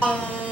嗯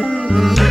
Mm-hmm.